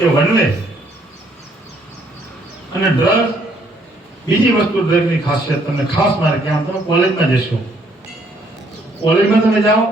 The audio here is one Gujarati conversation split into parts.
એ વનવે અને ડ્રગ બીજી વસ્તુ ડ્રગની ખાસિયત તમને ખાસ મારે ક્યાં તમે કોલેજમાં જશો. કોલેજમાં તમે જાઓ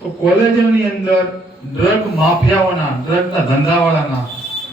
તો કોલેજની અંદર ડ્રગ માફિયાઓના, ડ્રગના ધંધાવાળાના,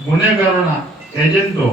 ગુનેગારોના એજન્ટો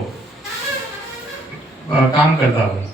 કામ કરતા હોય.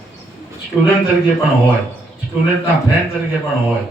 સ્ટુડન્ટ તરીકે પણ હોય, સ્ટુડન્ટના ફ્રેન્ડ તરીકે પણ હોય,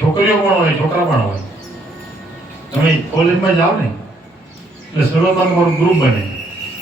છોકરીઓ પણ હોય, છોકરા પણ હોય. તમે કોલેજમાં જાઓ ને એટલે શરૂઆતમાં મારું ગ્રુપ બને.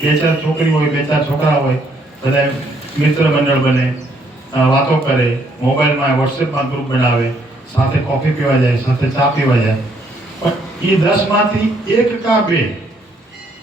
બે ચાર છોકરી હોય, બે ચાર છોકરા હોય, બધા મિત્ર મંડળ બને વાતો કરે, મોબાઈલમાં વોટ્સએપમાં ગ્રુપ બનાવે, સાથે કોફી પીવા જાય, સાથે ચા પીવા જાય. પણ એ દસમાંથી એક કા બે,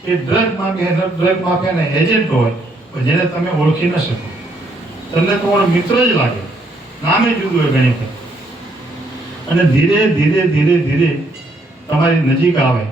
એ ડ્રગ માફિયા ડ્રગ માફિયાના એજન્ટ હોય, પણ જેને તમે ઓળખી ન શકો. તમને તમારો મિત્ર જ લાગે. નામે જુદું હોય ઘણી અને ધીરે ધીરે ધીરે ધીરે તમારી નજીક આવે.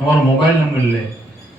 તમારો મોબાઈલ નંબર લે,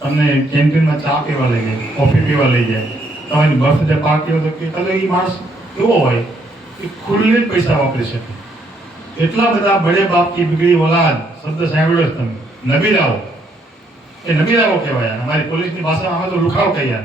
તમને કેન્ટીનમાં ચા પીવા લઈ જાય કોફી પીવા લઈ જાય. તમારી બર્થડે પાર્ટી હોય તો કે એટલે એ માણસ એવો હોય કે ખુલ્લે જ પૈસા વાપરી શકે. એટલા બધા બળે બાપ કી બિગડી ઓલાદ, શબ્દ સાંભળ્યો જ તમે? નબીરાઓ એ નબીરાઓ કહેવાય. અમારી પોલીસની ભાષામાં અમે તો લુખાવ કહીએ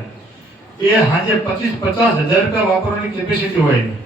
એ હાજે પચીસ પચાસ હજાર રૂપિયા વાપરવાની કેપેસિટી હોય નહીં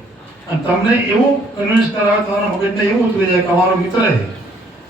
અને તમને એવું કન્વિન્સ કરાવે, તમારા મગજને એવું ઉતરી જાય કે અમારો મિત્ર છે.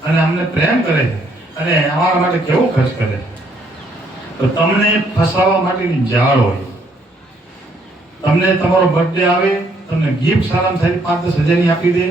અને અમને પ્રેમ કરે છે. અને અમારા માટે કેવો ખર્ચ કરે? તો તમને ફસાવા માટેની જાળ હોય. તમને તમારો બર્થડે આવે, તમને ગિફ્ટ સારામાં સારી પાંચ દસ હજારની આપી દે.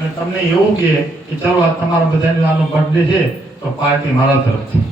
અને તમને એવું કહે કે ચાલો આ તમારા બધાની આનો બર્થડે છે, તો પાર્ટી મારા તરફથી.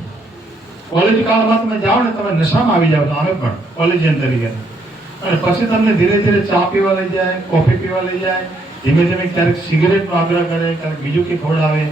કોલેજ કાળમાં તમે જાઓ ને તમે નશામાં આવી જાઓ અમે પણ કોલેજિયન તરીકે. અને પછી તમને ધીરે ધીરે ચા પીવા લઈ જાય કોફી પીવા લઈ જાય. ધીમે ધીમે ક્યારેક સિગરેટનો આગ્રહ કરે, ક્યારેક બીજું કંઈ ખવડાવે.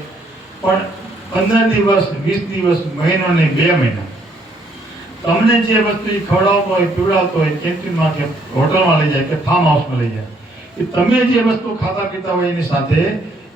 પણ પંદર દિવસ, વીસ દિવસ, મહિનો ને બે મહિના. તમને જે વસ્તુ ખવડાવતો હોય, પીવડાવતો હોય, કેન્ટીનમાં કે હોટલમાં લઈ જાય કે ફાર્મ હાઉસમાં લઈ જાય, એ તમે જે વસ્તુ ખાતા પીતા હોય એની સાથે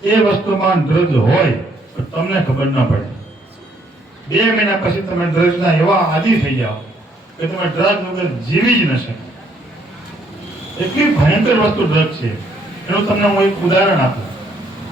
એ વસ્તુમાં ડ્રગ હોય, તો તમને ખબર ન પડે. બે મહિના પછી તમે ડ્રગ્સના એવા આદિ થઈ જાઓ કે તમે ડ્રગ વગર જીવી જ ન શકો. એટલી ભયંકર વસ્તુ ડ્રગ છે. એનું તમને હું એક ઉદાહરણ આપું.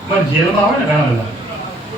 પણ જેલમાં આવે ને ઘણા બધા.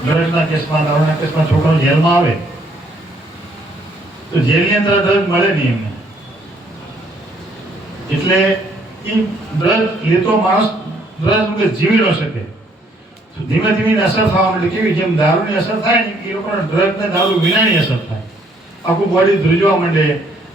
ડ્રગ્સના કેસમાં દારૂના કેસમાં છોકરો જેલમાં આવે, તો જેલની અંદર ડ્રગ મળે નહીં એમને. એટલે એ ડ્રગ લેતો માણસ ડ્રગ વગર જીવી ન શકે. ધીમે ધીમે અસર થવા માટે કેવી? જેમ દારૂની અસર થાય ને, એ લોકોને ડ્રગને દારૂ વિનાની અસર થાય. આખું બોડી ધ્રુજવા માંડે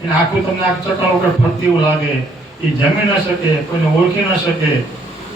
એને આખું તમને આ ચક્કર વગર ફરતી એવું લાગે. એ જમી ન શકે, કોઈને ઓળખી ન શકે.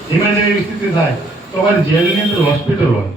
ધીમે ધીમે એવી સ્થિતિ થાય. તો અમારી જેલની અંદર હોસ્પિટલ હોય.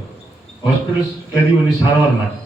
હોસ્પિટલ કેદીઓની સારવાર માટે.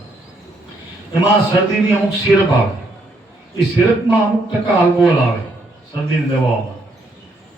એમાં શરદીની અમુક સિરપ આવે. એ સિરપમાં અમુક ટકા આલ્કોહોલ આવે શરદીની દવાઓમાં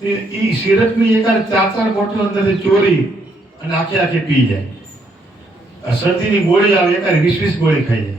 એ એ સિરપની એકાદ ચાર ચાર બોટલ અંદરથી ચોરી અને આખી આખી પી જાય. શરદીની ગોળી આવે, એકાદ વીસ વીસ ગોળી ખાઈ જાય.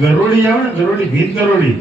ગરોળી આવે ને, ગરોળી, ભીત ગરોળી.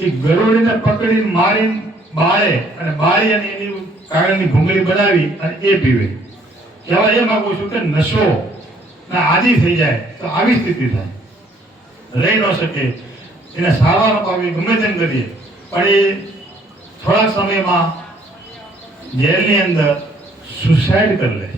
એ ગરોળીને પકડીને મારીને બાળે અને બાળી અને એની કાગળની ભૂંગળી બનાવી અને એ પીવે. કહેવા એ માગું છું કે નશો ના આદિ થઈ જાય તો આવી સ્થિતિ થાય. રહી ન શકે. એને સારવાર અપાવી ગમે તેમ કરીએ. પણ એ થોડાક સમયમાં જેલની અંદર સુસાઇડ કરી લે.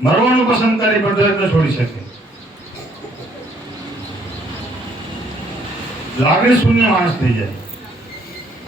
મરવાનું પસંદ કરી પણ ન છોડી શકે. લાગણી શૂન્ય માણસ થઈ જાય.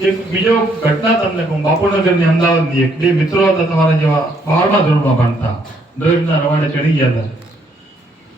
એક બીજો ઘટના તમને કહું, બાપુનગરની અમદાવાદની એક બે મિત્રો હતા તમારા જેવા બારમા ધોરણમાં ભણતા ડ્રગના રવાડે ચડી ગયા હતા.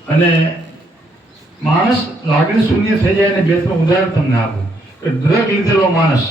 અને માણસ લાગણી શૂન્ય થઈ જાય અને બે ત્રણ ઉદાહરણ તમને આપું, કે ડ્રગ લીધેલો માણસ,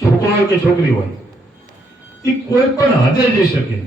છોકરો હોય કે છોકરી હોય, એ કોઈ પણ હદે જઈ શકે.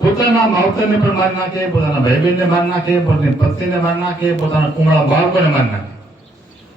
પોતાના માવતરને પણ મારી નાખે, પોતાના ભાઈ બહેનને માર નાખે, પોતાની પત્નીને માર નાખે, પોતાના કુંગળા બાળકોને મારી નાખે.